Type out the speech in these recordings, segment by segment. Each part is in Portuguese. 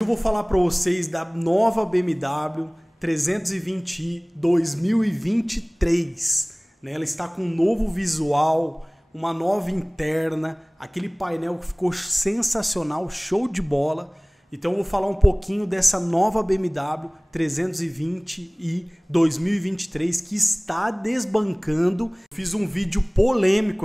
Eu vou falar para vocês da nova BMW 320i 2023. Né? Ela está com um novo visual, uma nova interna, aquele painel que ficou sensacional, show de bola. Então eu vou falar um pouquinho dessa nova BMW 320i 2023 que está desbancando. Fiz um vídeo polêmico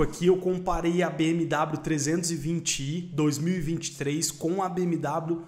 aqui, eu comparei a BMW 320i 2023 com a BMW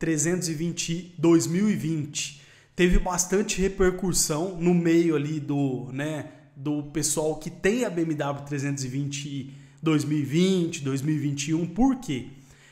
320i 2020. Teve bastante repercussão no meio ali do, né, do pessoal que tem a BMW 320i 2020, 2021. Por quê?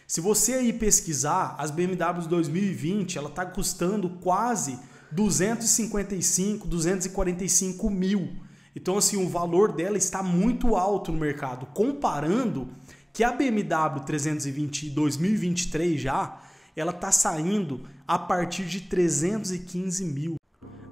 Se você aí pesquisar, as BMWs 2020, ela está custando quase 255, 245 mil. Então, assim, o valor dela está muito alto no mercado. Comparando que a BMW 320 2023 já, ela está saindo a partir de 315 mil.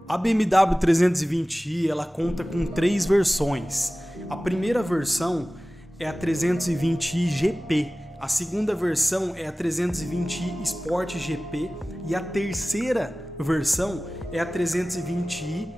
A BMW 320i ela conta com três versões. A primeira versão é a 320i GP, a segunda versão é a 320i Sport GP e a terceira versão é a 320i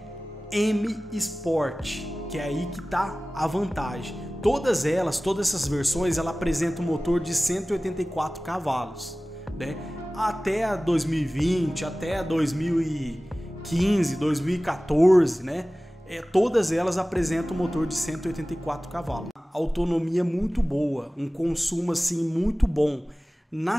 M Sport, que é aí que está a vantagem. Todas elas, todas essas versões, ela apresenta um motor de 184 cavalos, né? Até a 2020, até a 2015, 2014, né? É, todas elas apresentam motor de 184 cavalos autonomia muito boa, um consumo assim muito bom. Na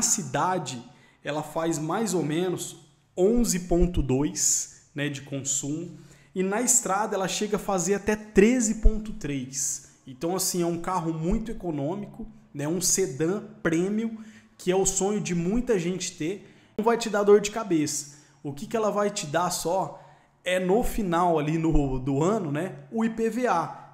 cidade, ela faz mais ou menos 11.2, né, de consumo, e na estrada ela chega a fazer até 13.3. Então assim, é um carro muito econômico, né, um sedã premium, que é o sonho de muita gente ter. Não vai te dar dor de cabeça. O que, que ela vai te dar só é no final ali no, do ano, né, o IPVA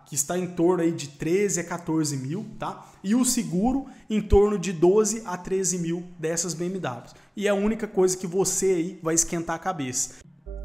que está em torno aí de 13 a 14 mil, tá? E o seguro em torno de 12 a 13 mil dessas BMWs. E é a única coisa que você aí vai esquentar a cabeça.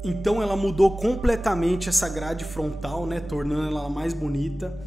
Então ela mudou completamente essa grade frontal, né? Tornando ela mais bonita.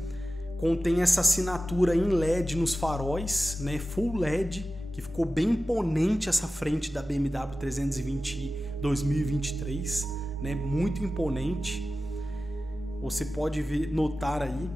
Contém essa assinatura em LED nos faróis, né? Full LED, que ficou bem imponente essa frente da BMW 320i 2023, né? Muito imponente você pode ver, notar aí.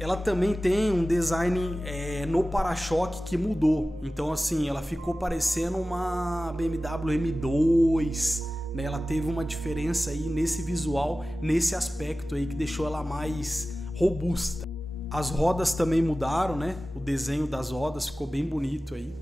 Ela também tem um design é, no para-choque que mudou. Então, assim, ela ficou parecendo uma BMW M2. Né? Ela teve uma diferença aí nesse visual, nesse aspecto aí que deixou ela mais robusta. As rodas também mudaram, né? O desenho das rodas ficou bem bonito aí.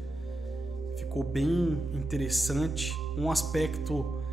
Ficou bem interessante. Um aspecto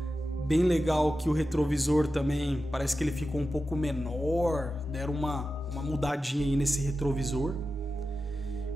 Bem legal que o retrovisor também parece que ele ficou um pouco menor, deram uma, uma mudadinha aí nesse retrovisor.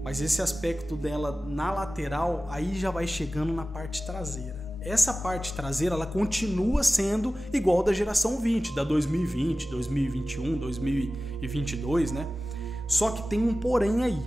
Mas esse aspecto dela na lateral aí já vai chegando na parte traseira. Essa parte traseira ela continua sendo igual da geração 20, da 2020, 2021, 2022, né? Só que tem um porém aí.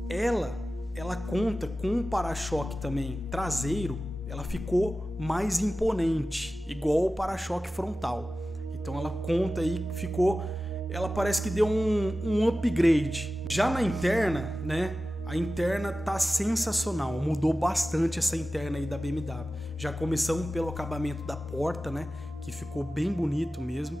Ela ela conta com um para-choque também traseiro ela ficou mais imponente, igual o para-choque frontal. Então ela conta aí, ficou, ela parece que deu um, um upgrade. Já na interna, né? A interna tá sensacional, mudou bastante essa interna aí da BMW. Já começamos pelo acabamento da porta, né? Que ficou bem bonito mesmo.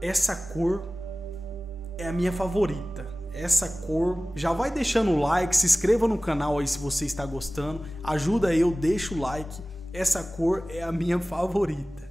Essa cor é a minha favorita essa cor. Já vai deixando o like, se inscreva no canal aí se você está gostando. Ajuda eu, deixa o like. Essa cor é a minha favorita.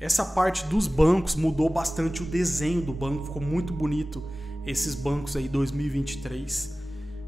Essa parte dos bancos mudou bastante o desenho do banco, ficou muito bonito esses bancos aí 2023,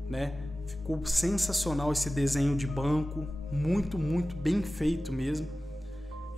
né? Ficou sensacional esse desenho de banco, muito, muito bem feito mesmo.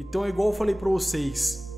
Então é igual eu falei para vocês,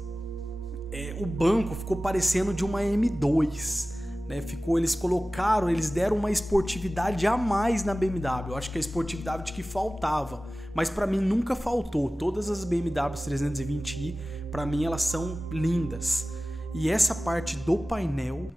é, o banco ficou parecendo de uma M2 né, ficou, eles colocaram, eles deram uma esportividade a mais na BMW. Eu acho que a esportividade que faltava, mas para mim nunca faltou. Todas as BMWs 320i, para mim elas são lindas. E essa parte do painel,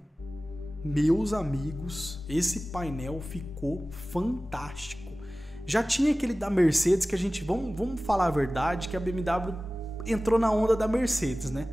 meus amigos, esse painel ficou fantástico. Já tinha aquele da Mercedes que a gente, vamos, vamos falar a verdade, que a BMW entrou na onda da Mercedes, né?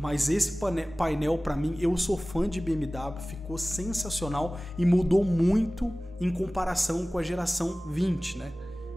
Mas esse painel, para mim, eu sou fã de BMW, ficou sensacional e mudou muito em comparação com a geração 20, né?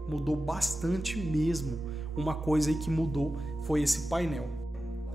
mudou bastante mesmo. Uma coisa aí que mudou foi esse painel.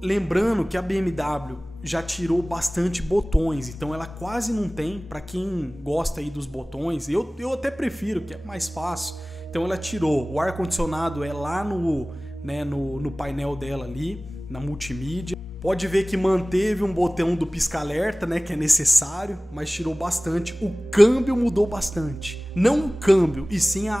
Lembrando que a BMW já tirou bastante botões, então ela quase não tem, para quem gosta aí dos botões, eu, eu até prefiro, que é mais fácil. Então ela tirou, o ar-condicionado é lá no, né, no, no painel dela ali, na multimídia. Pode ver que manteve um botão do pisca-alerta, né, que é necessário, mas tirou bastante. O câmbio mudou bastante. Não o câmbio, e sim a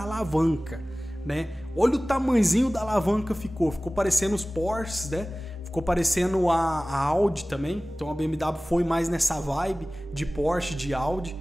alavanca, né? Olha o tamanzinho da alavanca ficou, ficou parecendo os Porsches, né? Ficou parecendo a, a Audi também. Então a BMW foi mais nessa vibe de Porsche, de Audi,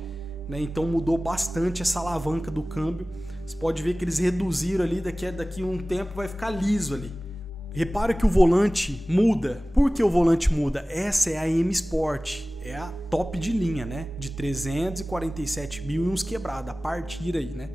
né? Então mudou bastante essa alavanca do câmbio. Você pode ver que eles reduziram ali, daqui, daqui um tempo vai ficar liso ali. Repara que o volante muda. Por que o volante muda? Essa é a M Sport, é a top de linha, né? De 347 mil e uns quebrados, a partir aí, né?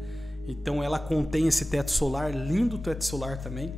Então ela contém esse teto solar, lindo teto solar também.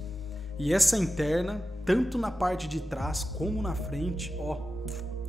E essa interna, tanto na parte de trás como na frente, ó,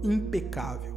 impecável.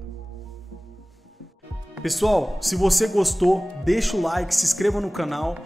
Pessoal, se você gostou, deixa o like, se inscreva no canal.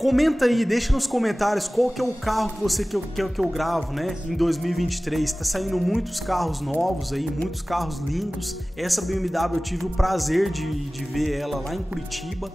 Comenta aí, deixa nos comentários qual que é o carro que você quer que, que eu gravo, né? Em 2023. Tá saindo muitos carros novos aí, muitos carros lindos. Essa BMW eu tive o prazer de, de ver ela lá em Curitiba.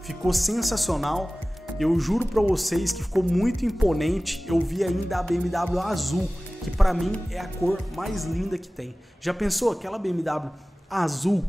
Ficou sensacional. Eu juro para vocês que ficou muito imponente. Eu vi ainda a BMW azul, que para mim é a cor mais linda que tem. Já pensou aquela BMW azul?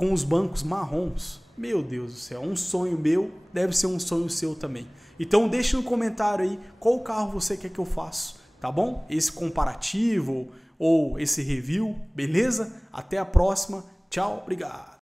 com os bancos marrons. Meu Deus do céu, um sonho meu deve ser um sonho seu também. Então deixe no comentário aí qual carro você quer que eu faça, tá bom? Esse comparativo ou esse review, beleza? Até a próxima. Tchau, obrigado.